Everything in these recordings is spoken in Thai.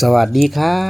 สวัสดีครั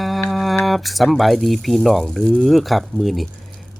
บสำบายดีพี่น้องเด้อครับ มือนี่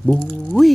บุ้ย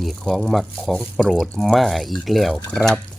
นี่ของมักของโปรดมาอีกแล้วครับผ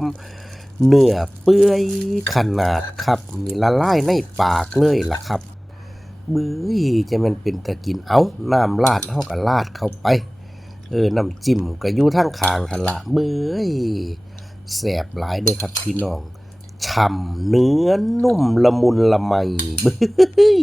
มเนื้อเปื่อยขนาดครับนี่ละลายในปากเลยล่ะครับบุ้ยจะมันเป็นตะกินเอาน้ำลาดเฮาก็ลาดเข้าไป เออน้ำจิ้มก็อยู่ทั้งคางหันละเบ้ยแสบหลายเด้อครับพี่น้อง ฉ่ำเนื้อนุ่มละมุนละไมเบ้ย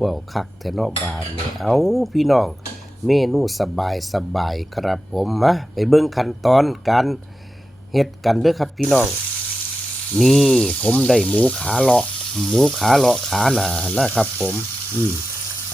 ว้าวคักแทนอบานเนี่ยเอาพี่น้อง เมนูสบายสบายครับผมมาไปเบิ่งขั้นตอนการเฮ็ดกันเด้อครับพี่น้อง นี่ผมได้หมูขาเลาะ หมูขาเลาะขาหนานะครับ ผม อืม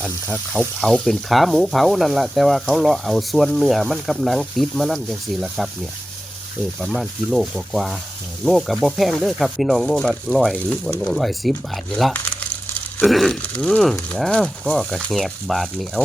อันเขาเขาเผาเป็นขาหมูเผานั่นแหละแต่ว่าเขาเลาะเอาส่วนเนื้อมันกับหนังติดมานั่นจังสี่ละครับ เนี่ย เออประมาณกิโลกว่าๆเออโลกับบ่แพงเด้อครับ พี่น้องโลละร้อยหรือว่าโลร้อยสิบบาทนี่ละอืมแล้วก็กระแหบบาทนี่เอา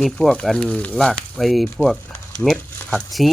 มีพวกอันลากไปพวกเม็ดผักชี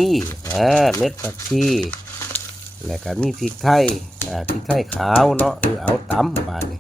อ่าเม็ดผักชีแล้วก็มีพริกไทยอ่าพริกไทยขาวเนาะเออเอาตำบาทนี่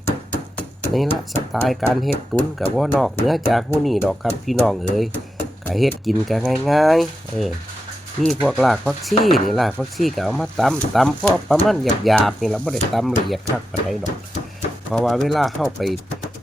นี่ละสไตล์การเฮ็ดตุนกับว่านอกเหนือจากผู้นี้ดอกครับพี่น้องเอ้ยก็เฮ็ดกินกันง่าย ๆ เออ มีพวกรากผักชีนี่รากผักชีก็เอามาตำตำพอประมาณหยาบๆนี่เราไม่ได้ตำละเอียดคักปานใดดอก เพราะว่าเวลาเข้าไป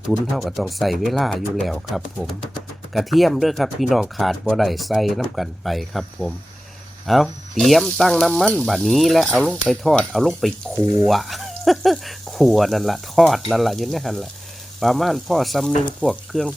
ตุนเท่ากับต้องใส่เวลาอยู่แล้วครับ ผมกระเทียมด้วยครับพี่น้องขาดบ่ได้ใส่น้ำกันไปครับผม เอาเตรียมตั้งน้ำมันบะนี้และเอาลงไปทอด เอาลงไปขัวขัวนั่นละทอดนั่นละอยู่ในหันละประมาณพ่อซำหนึงพวกเครื่อง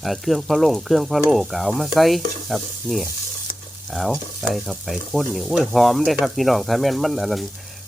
เอ่อเครื่องพะโล่งเครื่องพะโล่ก็เอามาใส่ครับเนี่ย เอาใส่เข้าไปข้นนี่โอ้ยหอมได้ครับพี่น้องถ้าแม่นมันอันนั้น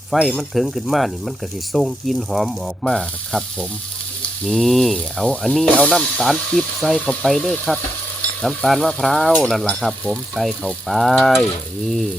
ไฟมันถึงขึ้นมานี่มันก็สิส่งกลินหอมออกมาครับผมนี่เอาอันนี้เอาน้ำตาลปิ๊บใส่เข้าไปเด้วยครับ น้ำตาลมะพร้าวนั่นแหละครับ ผมใส่เข้าไปเออ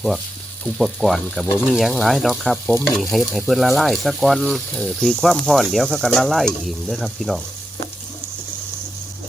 พวกอุปกรณ์กับผมมียังหลายดอกครับ ผมนี่ให้ให้เพื่อนละลายซะก่อนเออคือความร้อนเดี๋ยวเขาก็ละลายเองเด้อครับพี่น้อง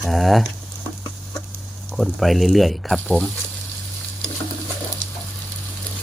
ฮะ คนไปเรื่อยๆครับ ผม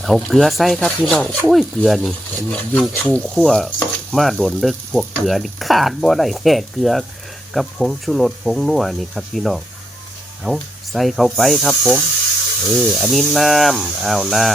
เอาเกลือใส่ครับพี่น้องอุ้ยเกลือนี่อันนี้อยู่คู่ขั้วมาโดนเด้อพวกเกลือนี่ขาดบ่ได้แท้เกลือ กับผงชูรสผงนัวนี่ครับพี่น้องเอาใส่เข้าไปครับ ผม เออ อันนี้น้ำอ้าวน้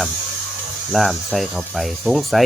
ำน้ำใส่เข้าไปสงสัย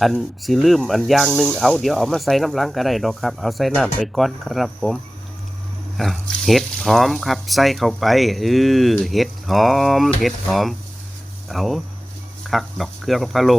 อันสิลืมอันอย่างหนึ่งเอาเดี๋ยวเอามาใส่น้ำล้างก็ได้ดอกครับ เอาใส่น้ำไปก่อนครับผม เห็ดหอมครับใส่เข้าไปเออเห็ดหอมเห็ดหอม เอาคักดอกเครื่องพะโล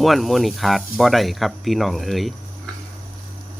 ม้วนม้วนนี่ขาดบ่ได้ครับพี่น้องเอ๋ย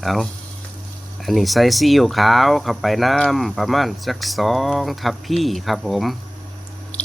เอาอันนี้ใส่ซีอิ๊วขาวเข้าไปน้ำประมาณสักสองทัพพี่ครับผม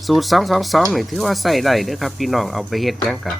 สูตรสองสองสองนี่ถือว่าใส่ได้เด้อครับพี่น้องเอาไปเฮ็ดยังกะ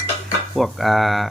พวกอ่า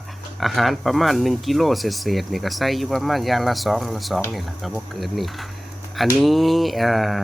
อาหารประมาณ1กิโลเศษๆนี่ก็ใส่อยู่ประมาณอย่างละสองละสองนี่แหละครับบ่เกินนี่ อันนี้อ่า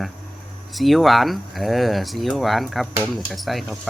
ซีอิ๊วหวาน เออซีอิ๊วหวานครับผมนี่ก็ใส่เข้าไป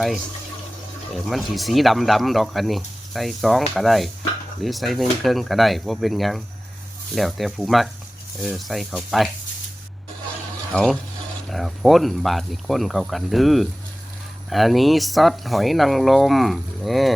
เออมันสีสีดำดำๆดอกอันนี้ ใส่สองก็ได้ หรือใส่หนึ่งเครื่องก็ได้ว่าเป็นยังแล้วแต่ผู้มัก เออใส่เข้าไป เอาอ่าข้นบาทนี่ข้นเข้ากันดื้อ อันนี้ซอสหอยนางรมนี่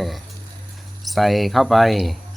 ใส่เข้าไป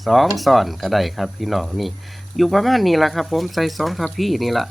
สองซ่อนก็ได้ครับพี่น้องนี่ อยู่ประมาณนี้ละครับ ผมใส่สองทัพพี่นี่ละ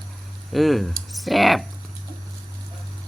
เออแซบ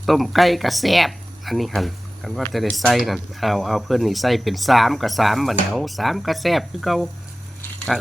ต้มไก่กับแซบอันนี้หันกันว่าจะได้ใส่นั่นเอาเอาเพื่อนนี่ใส่เป็นสามกับสามบันเอาสามกับแซบคือเก่า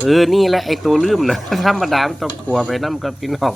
เออนี่แหละไอตัวลืมนะธรรมดามันต้องกลัวไปน้ำกับพี่น้อง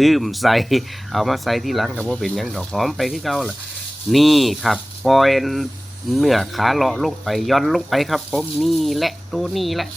ลืมใส่ เอามาใส่ที่หลังกับว่าเป็นยังดอกหอมไปที่เก่าล่ะ นี่ครับปล่อยเนื้อขาเลาะลงไปย้อนลงไปครับ ผมนี่แหละตัวนี้แหละ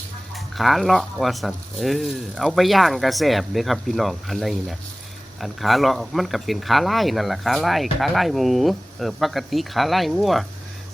ขาเลาะว่าสันเออ เอาไปย่างกระแสบเลยครับพี่น้องอันนี้นะ อันขาเลาะมันก็เป็นขาไล่นั่นแหละขาไล่ขาไล่หมูเออปกติขาไล่งัว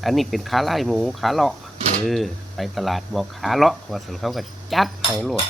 อันนี้เป็นขาไล่หมูขาเลาะเออไปตลาดบอกขาเลาะว่าสันเขาก็จัดให้โลด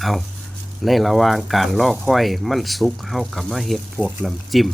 เอาในระหว่างการล่อค่อยมันสุกเฮากับมาเฮ็ดพวกน้ำจิ้ม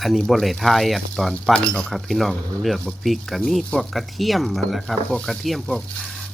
อันนี้บ่ได้ทายอันตอนปั้นดอกครับพี่น้องเลือกบักพริกก็มีพวกกระเทียมนั่นแหละครับ พวกกระเทียมพวก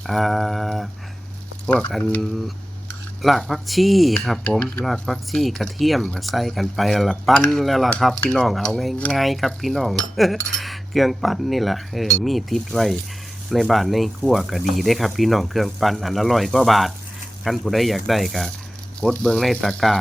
อ่า พวกอันรากผักชีครับ ผมรากผักชีกระเทียมก็ใส่กันไปแล้วละปั้นแล้วล่ะครับ พี่น้องเอาง่าย ๆ ครับพี่น้อง เครื่องปั้นนี่แหละเออมีติดไว้ในบ้านในครัวก็ดีได้ครับ พี่น้องเครื่องปั่นอันละร้อยกว่าบาทคันผู้ใดอยากได้ก็กดเบิ่งในตะกร้า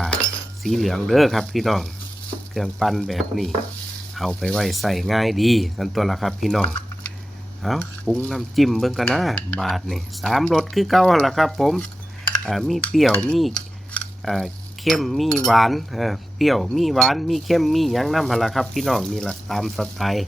สีเหลืองเด้อครับ พี่น้อง เครื่องปั่นแบบนี้ เอาไปไว้ใส่ง่ายดีนั่นตัวละครับพี่น้อง เอาปรุงน้ำจิ้มเบิ่งกันนะบาทนี่สามรสคือเก่าหละครับ ผมมีเปรี้ยวมีเข้มมีหวานเปรี้ยวมีหวานมีเข้มมียังน้ำหละครับ พี่น้องนี่ละตามสไตล์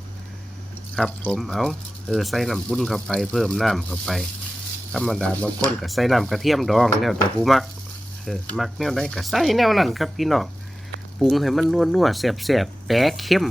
ครับผมเอาเออใส่น้ำปุ้นเข้าไปเพิ่มน้ำเข้าไป ธรรมดาบางคนก็ใส่น้ำกระเทียมดองแล้วแต่ผู้มักเออมักแนวใดก็ใส่แนวนั้นครับพี่น้องปรุงให้มันนัวนัวๆแสบแสบแปะเข้ม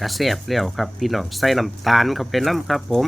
กระแสบแล้วครับ พี่น้องใส่น้ำตาลเข้าไปน้ำครับ ผม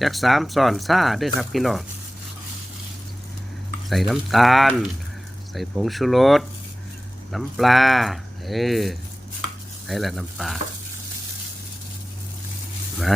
จากสามส่อนซ่าด้วยครับพี่น้องใส่น้ำตาล ใส่ผงชูรสน้ำปลาเออใส่ละน้ำปลามา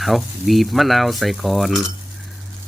เอาบีบมะนาวใส่ก่อน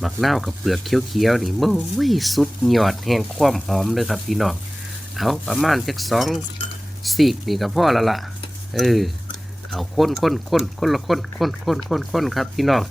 บักนาวกับเปลือกเขียวๆนี่โอ้ยสุดยอดแห่งความหอมเลยครับพี่น้องเอาประมาณจักสองสีกนี่ก็พอและละเออ เอาค้นค้นค้นค้นละค้นค้นค้นค้นค้นครับพี่น้อง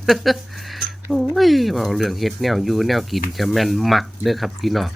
โอ้ยเบาเรื่องเห็ดแนวอยู่แนวกินจะแม่นมักเด้อครับพี่น้อง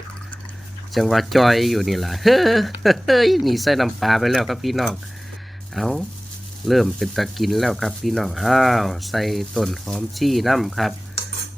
จังหวะจอยอยู่นี่ล่ะเฮ้ยนี่ใส่น้ำปลาไปแล้วครับพี่น้องเอาเริ่มเป็นตะกินแล้วครับพี่น้องอ้าวใส่ต้นหอมชี่น้ำครับ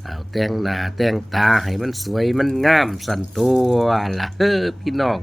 เอาแต่งหน้าแต่งตาให้มันสวยมันงามสันตัวล่ะเฮ้อพี่น้อง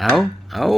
เอาเอา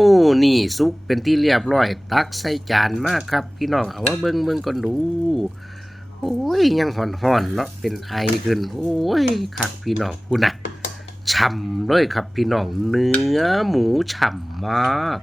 นี่ซุกเป็นที่เรียบร้อย ตักใส่จานมากครับ พี่น้อง เอาว่าเบิ้งเบิ้งก่อนดู โอ้ย ยังห่อนห่อนเนาะ เป็นไอขึ้น โอ้ยคักพี่น้องพูนะฉ่ำเลยครับพี่น้อง เนื้อหมูฉ่ำมาก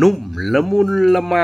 นุ่มละมุนละไม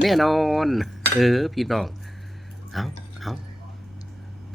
แน่นอน เออ พี่น้อง เอาเอา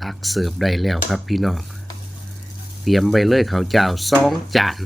ตักเสิร์ฟได้แล้วครับพี่น้อง เตรียมไปเลยข้าวเจ้าสองจาน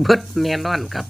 เบิดแน่นอนครับ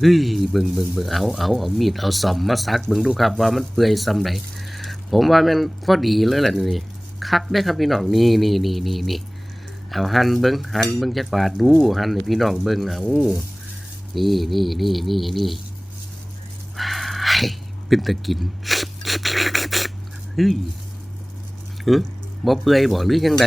เฮ้ยเบิ่งเบิ่งเบิ่งเอาเอาเอามีดเอาซ่อมมาซักเบิ่งดูครับว่ามันเปื่อยซ้ำไหนผมว่ามันพอดีเลยแหละนี่คักได้ครับพี่น้องนี่นี่นี่นี่นี่เอาหั่นเบิ่งหั่นเบิ่งจักบาดูหั่นให้พี่น้องเบิ่งเอานี่นี่นี่นี่นี่เป็นตะกินเฮ้ยหึบ่เปื่อยบ่หรือยังได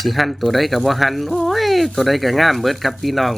สิหันตัวใดกับบ่หันโอ้ย ตัวใดก็งามเบิดครับพี่น้อง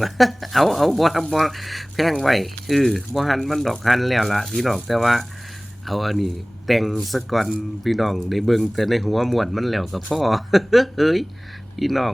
เอาเอาบ่ทำบ่แพงไว้เออบ่หันมันดอกหันแล้วล่ะพี่น้องแต่ว่า เอาอันนี้แต่งซะก่อนพี่น้องได้เบิ่งแต่ในหัวมวนมันแล้วก็พ่อเฮ้ยพี่น้อง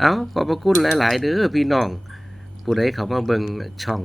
เอาขอบพระคุณหลาย ๆ เด้อพี่น้องผู้ใดเขามาเบิ่งช่อง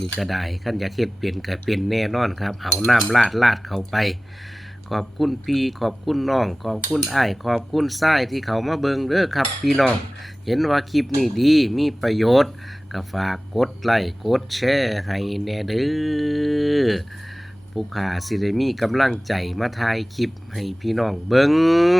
นี่ก็ได้ขั้นอยากเฮ็ดเปลี่ยนก็เปลี่ยนแน่นอนครับ เอาน้ำลาดลาดเข้าไป ขอบคุณพี่ขอบคุณน้อง ขอบคุณไอ้ขอบคุณไส้ที่เขามาเบิงเด้อครับพี่น้อง เห็นว่าคลิปนี้ดีมีประโยชน์ก็ฝากกดไลค์กดแชร์ให้แน่เด้อผู้ขาสิได้มีกำลังใจมาถ่ายคลิปให้พี่น้องเบิง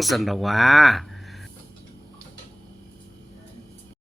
สันดอกว่า